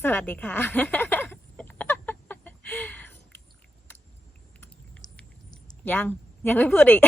สวัสดีค่ะ ยัง ยังไม่พูดอีก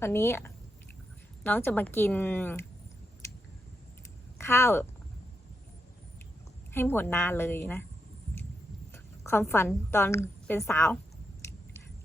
วันนี้ น้องจะมากิน ข้าว ให้หมดนาเลยนะ ความฝันตอนเป็นสาว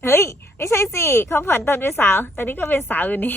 เฮ้ย ไม่ใช่สิ ความฝันตอนเป็นสาว ตอนนี้ก็เป็นสาวอยู่นี่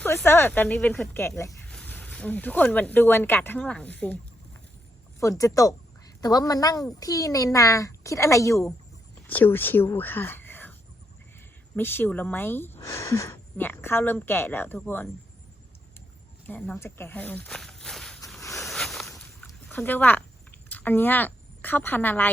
พูดเซะแบบตอนนี้เป็นคนแก่เลย ทุกคนวันดูวันกัดทั้างหลังสิฝนจะตก แต่ว่ามานั่งที่ในนาคิดอะไรอยู่ ชิวๆค่ะ ไม่ชิวแล้วไหม เนี่ยข้าวเริ่มแก่แล้วทุกคนเนี่ยน้องจะแกะให้ดูเขาเรียกว่า อันเนี้ยข้าวพันธุ์อะไร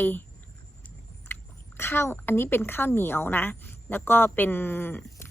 ข้าวอันนี้เป็นข้าวเหนียวนะ แล้วก็เป็น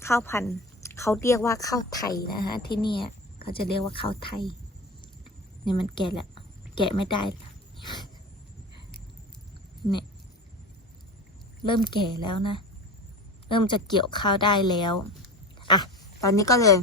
ข้าวพันธุ์เขาเรียกว่าข้าวไทยนะฮะที่เนี่ย เขาจะเรียกว่าข้าวไทยนี่มันแก่แล้ว แกะไม่ได้ล้วเนี่ยเริ่มแก่แล้วนะ เริ่มจะเกี่ยวข้าวได้แล้วอะตอนนี้ก็เลย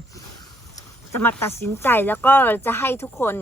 จะมาตัดสินใจแล้วก็จะให้ทุกคน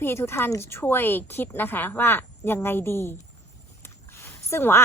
พี่ๆทุกท่านช่วยคิดนะคะ ว่ายังไงดี ซึ่งว่า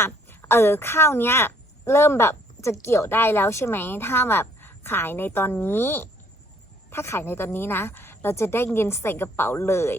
เออข้าวเนี้ย เริ่มแบบจะเกี่ยวได้แล้วใช่ไหม ถ้าแบบขายในตอนนี้ ถ้าขายในตอนนี้นะ เราจะได้เงินใส่กระเป๋าเลย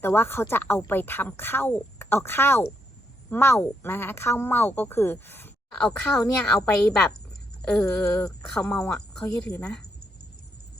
แต่ว่าเขาจะเอาไปทำข้าวเอาข้าวเม่านะคะข้าวเม่าก็คือ เอาข้าวเนี่ยเอาไปแบบ เออข้าวเมาอะเขาจะถือนะ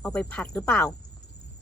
เอาไปผัดหรือเปล่า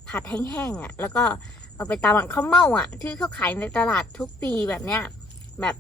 ผัดแห้งๆอะ แล้วก็เอาไปตำอะข้าวเม่าอะ ที่เขาขายในตลาดทุกปีแบบเนี้ยแบบ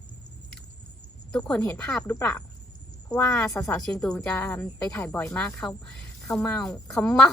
ทุกคนเห็นภาพหรือเปล่า เพราะว่าสาวๆเชียงตุงจะไปถ่ายบ่อยมากเขา ข้าวเมาข้าวเมา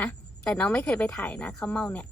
นะแต่น้องไม่เคยไปถ่ายนะข้าวเมาเนี่ย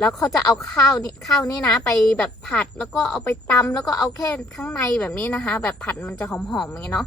แล้วเขาจะเอาข้าวนี่ข้าวนี่นะ ไปแบบผัดแล้วก็เอาไปตำแล้วก็เอาแค่ข้างในแบบนี้นะคะ แบบผัดมันจะหอมๆอย่างเงี้ยเนาะ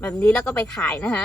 แบบนี้แล้วก็ไปขายนะคะ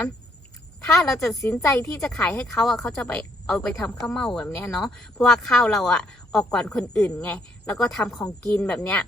ถ้าเราจะสินใจที่จะขายให้เขาอะเขาจะไปเอาไปทำข้าวเม่าแบบเนี้ยเนาะเพราะว่าข้าวเราอะออกก่อนคนอื่นไง แล้วก็ทำของกินแบบเนี้ย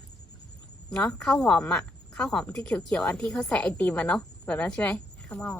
เนาะข้าวหอมอะข้าวหอมที่เขียวๆอันที่เขาใส่ไอติมอะเนาะแบบนั้นใช่ไหมข้าวเม่า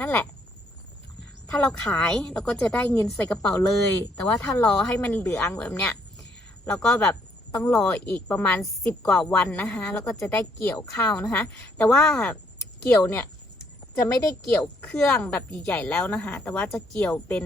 นั่นแหละ ถ้าเราขายเราก็จะได้เงินใส่กระเป๋าเลย แต่ว่าถ้ารอให้มันเหลืองแบบเนี้ยเราก็แบบต้องรออีกประมาณสิบกว่าวันนะคะแล้วก็จะได้เกี่ยวข้าวนะคะ แต่ว่าเกี่ยวเนี่ยจะไม่ได้เกี่ยวเครื่องแบบใหญ่ๆแล้วนะคะแต่ว่าจะเกี่ยวเป็น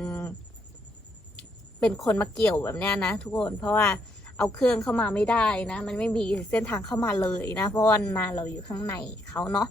เป็นคนมาเกี่ยวแบบเนี้ยนะ ทุกคนเพราะว่าเอาเครื่องเข้ามาไม่ได้นะ มันไม่มีเส้นทางเข้ามาเลยนะ เพราะว่านาเราอยู่ข้างในเขาเนาะ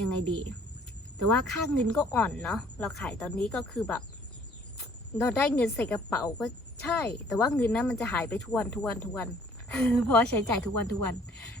ยังไงดี แต่ว่าค่าเงินก็อ่อนเนาะเราขายตอนนี้ก็คือแบบ เราได้เงินใส่กระเป๋าก็ใช่ แต่ว่าเงินนั้นมันจะหายไปทุกวันทุกวันทุกวันเพราะใช้จ่ายทุกวันทุกวัน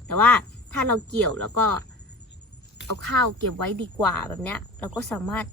แต่ว่าถ้าเราเกี่ยวแล้วก็ เอาข้าวเก็บไว้ดีกว่าแบบเนี้ย เราก็สามารถ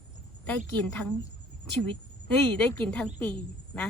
ได้กินทั้งชีวิตเฮ้ยได้กินทั้งปีนะ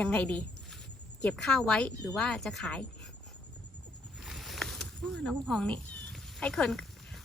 ยังไงดี เก็บข้าวไว้หรือว่าจะขาย น้องพองนี่ให้คน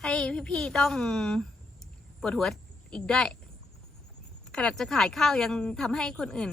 ให้พี่ๆต้องปวดหัวอีกด้วยขนาดจะขายข้าวยังทำให้คนอื่น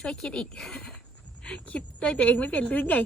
ช่วยคิดอีก คิดด้วยตัวเองไม่เป็นหรือไง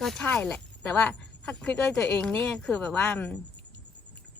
ก็ใช่แหละ แต่ว่าถ้าคิดด้วยตัวเองนี่คือแบบว่า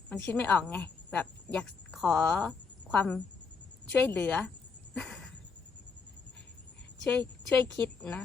มันคิดไม่ออกไง แบบอยากขอความช่วยเหลือ ช่วยช่วยคิดนะ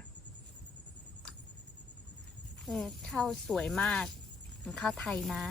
ออข้าวสวยมากเป็นข้าวไทยนะ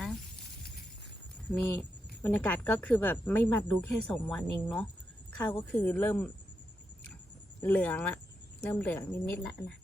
มีบรรยากาศก็คือแบบไม่มาดูแค่สองวันเองเนาะข้าวก็คือเริ่มเหลืองละเริ่มเหลืองนิดๆละนะ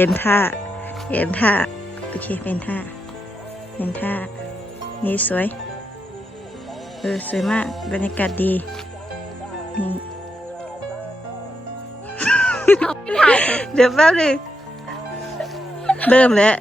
ลี่ยนท่าเปลี่ยนท่าโอเคเปลี่ยนท่าเปลี่ยนท่า นี่สวย เออ สวยมาก บรรยากาศดี นี่เดี๋ยวแป๊บนึงเริ่มแล้ว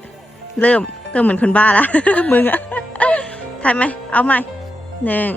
เริ่ม เริ่มเหมือนคนบ้าละมึงอะถ่ายไหม เอาไหมหนึ่ง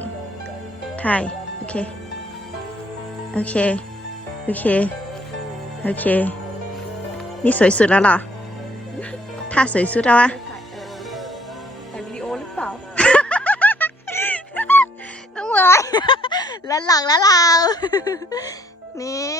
ถ่าย โอเค โอเค โอเค โอเค นี่สวยสุดแล้วเหรอใท่าสวยสุดแล้วอะถ่ายเออถ่ายวิดีโอหรือเปล่า ต้องเหมือนแล้วหลังแล้วเรา นี่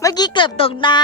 เมื่อกี้เกือบตกนา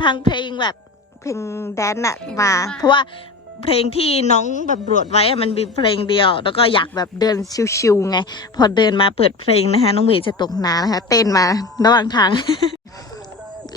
ทางเพลงแบบเพลงแดนอะมา เพราะว่าเพลงที่น้องแบบบรวดไว้อะมันมีเพลงเดียว แล้วก็อยากแบบเดินชิวๆไง พอเดินมาเปิดเพลงนะคะ น้องเมย์จะตกนานะคะ เต้นมาระหว่างทาง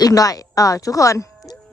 อีกหน่อยเออทุกคน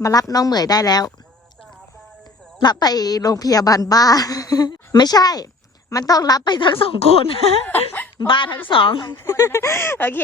มารับน้องเหมยได้แล้ว รับไปโรงพยาบาลบ้า ไม่ใช่ มันต้องรับไปทั้งสองคน บ้าทั้งสอง โอเค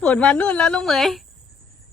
ฝนมานู่นแล้วน้องเหมย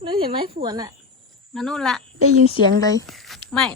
นู่นเห็นไหมฝนอะมานู่นละ ได้ยินเสียงเลย ไม่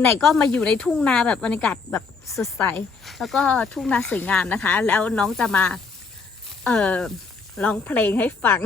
ไหนๆก็มาอยู่ในทุ่งนาแบบบรรยากาศแบบสดใส แล้วก็ทุ่งนาสวยงามนะคะ แล้วน้องจะมา เอ่อร้องเพลงให้ฟัง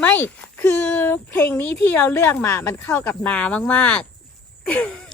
ไม่คือเพลงนี้ที่เราเลือกมา มันเข้ากับนามาก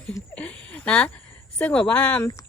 ๆ นะ ซึ่งแบบว่า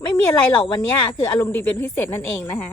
ไม่มีอะไรหรอกวันเนี้ยคืออารมณ์ดีเป็นพิเศษนั่นเองนะคะ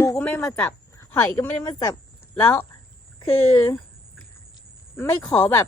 กูก็ไม่มาจับ หอยก็ไม่ได้มาจับ แล้วคือ ไม่ขอแบบ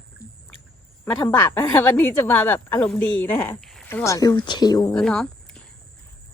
มาทำบาปนะคะวันนี้จะมาแบบอารมณ์ดีนะคะเมื่อก่อนชิวชิวเนาะ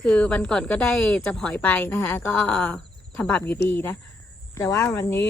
คือวันก่อนก็ได้จับหอยไปนะคะก็ทำบาปอยู่ดีนะ แต่ว่าวันนี้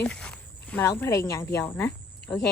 มาร้องเพลงอย่างเดียวนะ โอเค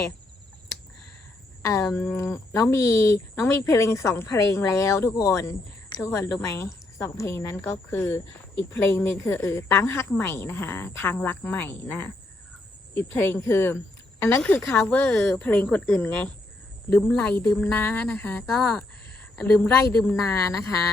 น้องมีน้องมีเพลงสองเพลงแล้วทุกคน ทุกคนรู้ไหมสองเพลงนั้นก็คืออีกเพลงหนึ่งคือเออตั้งฮักใหม่นะคะ ทางรักใหม่นะ อีกเพลงคือ อันนั้นคือ cover เพลงคนอื่นไงลืมไหลลืมนานะคะ ก็ลืมไร่ลืมนานะคะ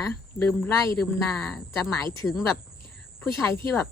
ลืมไร่ลืมนาจะหมายถึงแบบผู้ชายที่แบบ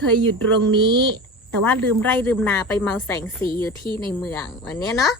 เคยอยู่ตรงนี้ แต่ว่าลืมไร่ลืมนาไปเมาแสงสีอยู่ที่ในเมืองวันเนี้ยเนาะ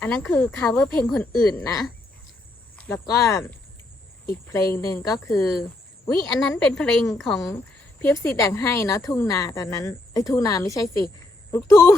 อันนั้นคือ cover เพลงคนอื่นนะ แล้วก็อีกเพลงหนึ่งก็คือวิอันนั้นเป็นเพลงของพีเอฟซีแต่งให้เนาะทุ่งนาตอนนั้นไอ้ทุ่งนาไม่ใช่สิลูกทุ่ง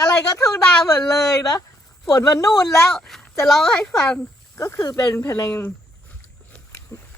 อะไรก็ทุ่งนาหมดเลยนะฝนมันนู่นแล้ว จะร้องให้ฟังก็คือเป็นเพลง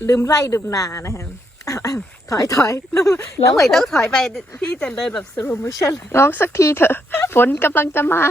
ลืมไร่ลืมนานะคะอ้าวอ้าวถอยถอยน้องน้องเหมยต้องถอยไป พี่จะเดินแบบสโลโมชั่นร้องสักทีเถอะฝนกำลังจะมา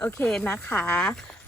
โอเคนะคะ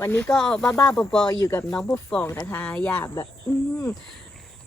วันนี้ก็บ้าๆบอๆอยู่กับน้องบุฟฟองนะคะ อย่าแบบ อืม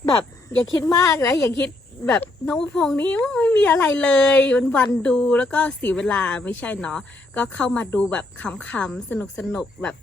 แบบอย่าคิดมากนะอย่าคิดแบบน้องบุฟฟองนี้ไม่มีอะไรเลยวันวันๆดูแล้วก็เสียเวลาไม่ใช่เนาะก็เข้ามาดูแบบขำๆสนุกสนุกๆแบบ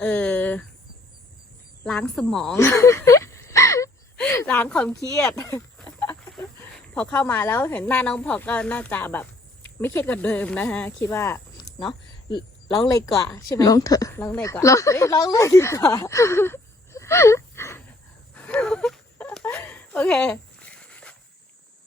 เออ ล้างสมอง ล้างความเครียด พอเข้ามาแล้วเห็นหน้าน้องพอก็น่าจะแบบ ไม่เครียดกว่าเดิมนะคะคิดว่าเนาะร้องเลยกว่าใช่ไหมร้องเถอะร้องเลยกว่าร้องเฮ้ยร้องเลยดีกว่า โอเค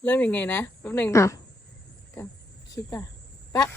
เริ่มยังไงนะแป๊บหนึ่งอะเดี๋ยวคิดก่อนแป๊บ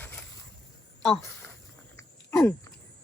อ๋อ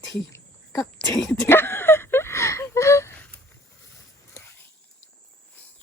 ทีก็ทีที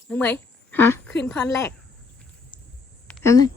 น้องเหมยฮะขึ้นท่อนแรกนั่นเลย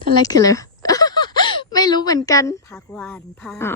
ท่านแรกคืออะไรวะ ไม่รู้เหมือนกัน พักหวานพักอ๋อ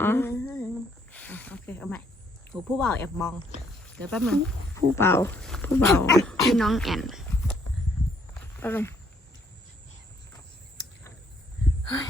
อะโอเคเอาใหม่โหผู้บ่าวแอบมอง เดี๋ยวแป๊บนึงผู้เบา ผู้เบาพี่น้องแอนแป๊บนึงเฮ้ย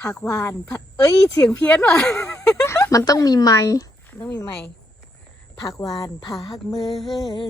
ผักหวานผักเอ้ยเสียงเพี้ยนว่ะมันต้องมีไม้ ต้องมีใหม่ผักหวานผักเมือง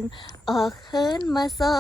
ออกเคินมาซอ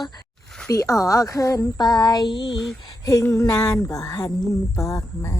ปีออกเคินไป ถึงนานบ่หันปากมา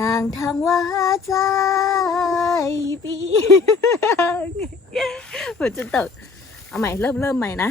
นางทางว่าใจปีฝนจะตกเอาใหม่เริ่มเริ่มใหม่นะ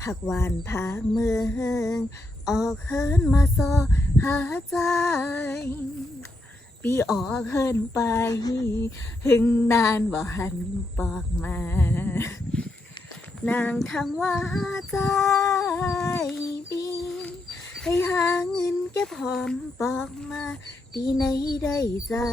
ผักหวานผักเมืองออกเฮินมาซอหาใจ ปีออกเฮินไป หึงนานบ่หันปอกมา นางทางว่าใจปีให้หาเงินแก็บหอมปอกมาดีไหนได้จ้า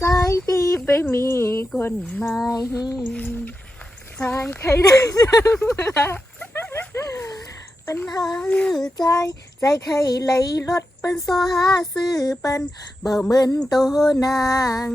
สายปีไปมีคนใหม่สายใครได้จังมา ปัญหาคือใจ ใจใครไหลลดเป็นโซหาซื้อปันบ่เหมือนโตนาง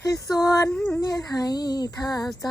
ให้สวนให้ให้ท่าใจ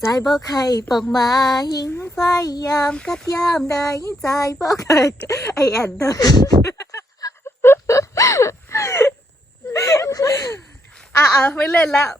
ใจบ่ใครปอกมาหิงไฟยามกัดยามใดใจบ่ใครไอแอนเดอร์อะอะไม่เล่นแล้ว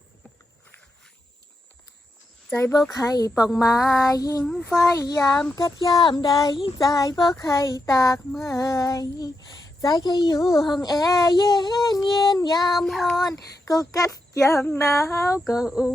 ใจบ่ใครปองมาหิงไฟยามกัดยามใดใจบ่ใครตากเมยใจแค่อยู่ห้องแอร์เย็นเย็นยามฮอน ก็กัดยามหนาวก็อุ่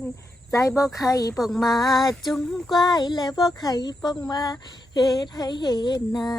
นใจบ่ใครปองมาจุ้งก้ายและบ่ใครปองมาเฮ็ดให้เห็นหน้า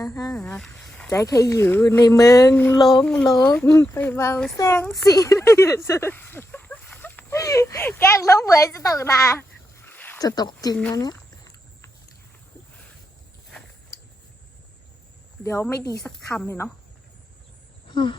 ใจแค่อยู่ในเมืองหลงหลงไปเบาแสงสีได้ยู่สุดแกล้งล้มเหมือนจะตกนา จะตกจริงนะเนี่ย เดี๋ยวไม่ดีสักคำเลยเนาะอืม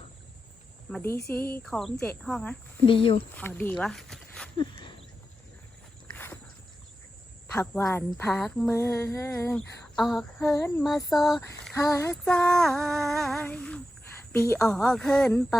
มาดีสิขอมเจ็ดห้องอะดีอยู่ อ๋อ ดีวะผักหวานผักเมืองออกเฮินมาซอหาใจายปีออกเฮินไป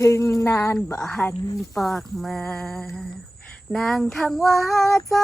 ถึงนานบหันปอกมา นางทางว่าใจ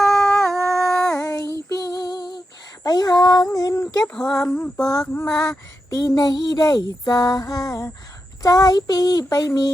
ปีไปหาเงินเก็บหอมปอกมา ตีไหนได้จ้าใจายปีไปมี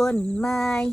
กฎหมาย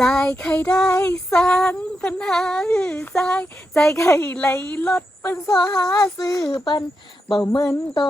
จ่ายใครได้สร้างปัญหาือใจายจ่ายใครไหลลดเป็นซอหาซื้อปันเบาเหมือนโต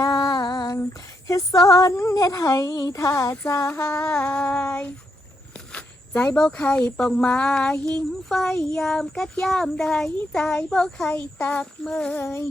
นางเฮ็ดซ้อนเฮ็ดให้ท่าใจ ใจบ่ใครปองมาหิงไฟยามกัดยามใดใจบ่ใครตากเมย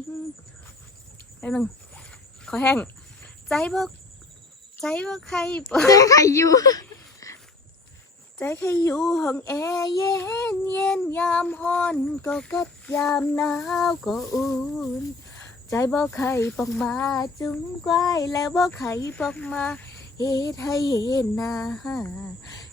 แป๊บนึงขอแห้ง ใจบ่ใจบ่ใครปองใครอยู่ ใจแค่อยู่ห้องแอร์เย็นเย็นยามฮ้อนก็กัดยามหนาวก็อุ่นใจบ่ใครปองมาจุ้งกวายแล้วบ่ใครปองมาเฮ็ดให้เห็นหน้า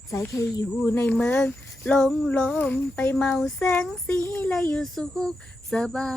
ใจแค่อยู่ในเมืองหลงหลงไปเมาแสงสีและอยู่สุขสบา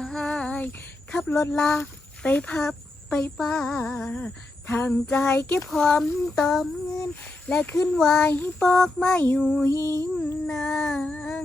ย ขับรถลาไปพับไปป้า ทางใจเก็บพร้อมตอมเงิน และขึ้นไหวปอกมาอยู่หินนาง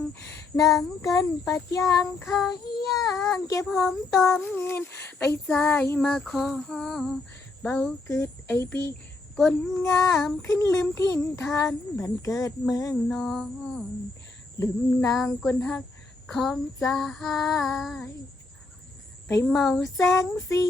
นางกันปัดยางขายยางเก็บหอมตอมเงิน ไปใจมาขอ เบากึดไอปี กลงามขึ้นลืมทินทานบันเกิดเมืองนอนลืมนางกลหักของใจไปเมาแสงสี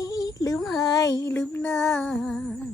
ลืมให้ลืมนาง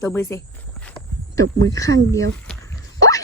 ตัวมือสิตบมือข้างเดียว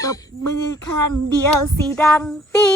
ตบมือข้างเดียวสีดังตี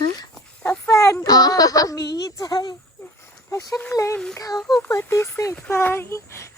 ฮะถ้าแฟนก็บ่มีใจ ถ้าฉันเล่นเขาปฏิเสธไป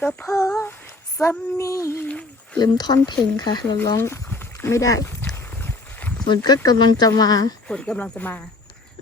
ก็เพราะ ซ้ำนี่ลืมท่อนเพลงค่ะ เราร้องไม่ได้ ฝนก็กำลังจะมา ฝนกำลังจะมา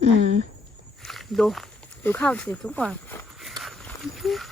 อืม ดูดูข้าวสิทุกคน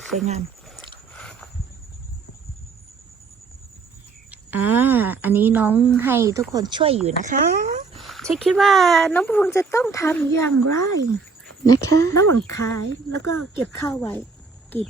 สวยงาม อ่า อันนี้น้องให้ทุกคนช่วยอยู่นะคะฉันคิดว่าน้องพงจะต้องทำอย่างไร นะคะระหว่างขายแล้วก็เก็บข้าวไว้กิน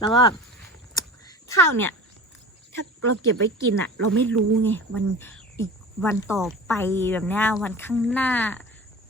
แล้วก็ข้าวเนี่ย ถ้าเราเก็บไว้กินอะเราไม่รู้ไงวันอีกวันต่อไปแบบเนี้ยวันข้างหน้า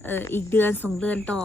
เอออีกเดือนสองเดือนต่อ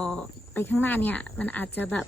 ไปข้างหน้าเนี่ย มันอาจจะแบบ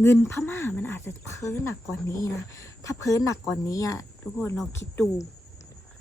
เงินพม่ามันอาจจะเพ้อหนักกว่านี้นะ ถ้าเพ้อหนักกว่านี้อะทุกคนลองคิดดู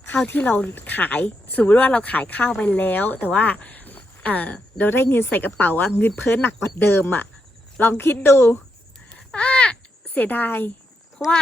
ข้าวที่เราขายสมมติว่าเราขายข้าวไปแล้ว แต่ว่าเออเราได้เงินใส่กระเป๋าอะเงินเพิ่มหนักกว่าเดิมอะลองคิดดู เสียดาย เพราะว่า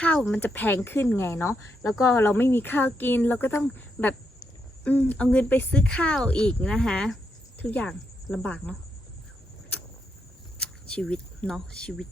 ข้าวมันจะแพงขึ้นไงเนาะ แล้วก็เราไม่มีข้าวกิน เราก็ต้องแบบอืมเอาเงินไปซื้อข้าวอีกนะคะ ทุกอย่างลำบากเนาะ ชีวิตเนาะชีวิต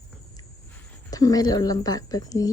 ทำไมเราลำบากแบบนี้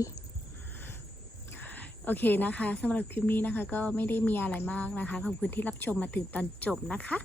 โอเคนะคะสำหรับคลิปนี้นะคะ ก็ไม่ได้มีอะไรมากนะคะ ขอบคุณที่รับชมมาถึงตอนจบนะคะ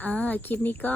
เออคลิปนี้ก็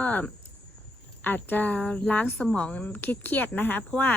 อาจจะล้างสมองเครียดๆนะคะ เพราะว่า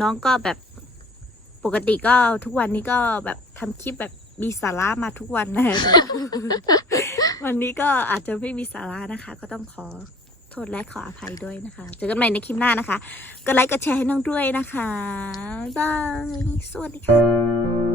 น้องก็แบบปกติก็ทุกวันนี้ก็แบบทำคลิปแบบมีสาระมาทุกวันนะคะวันนี้ก็อาจจะไม่มีสาระนะคะ ก็ต้องขอโทษและขออภัยด้วยนะคะ เจอกันใหม่ในคลิปหน้านะคะก็ไลค์กดแชร์ให้น้องด้วยนะคะบาย สวัสดีค่ะ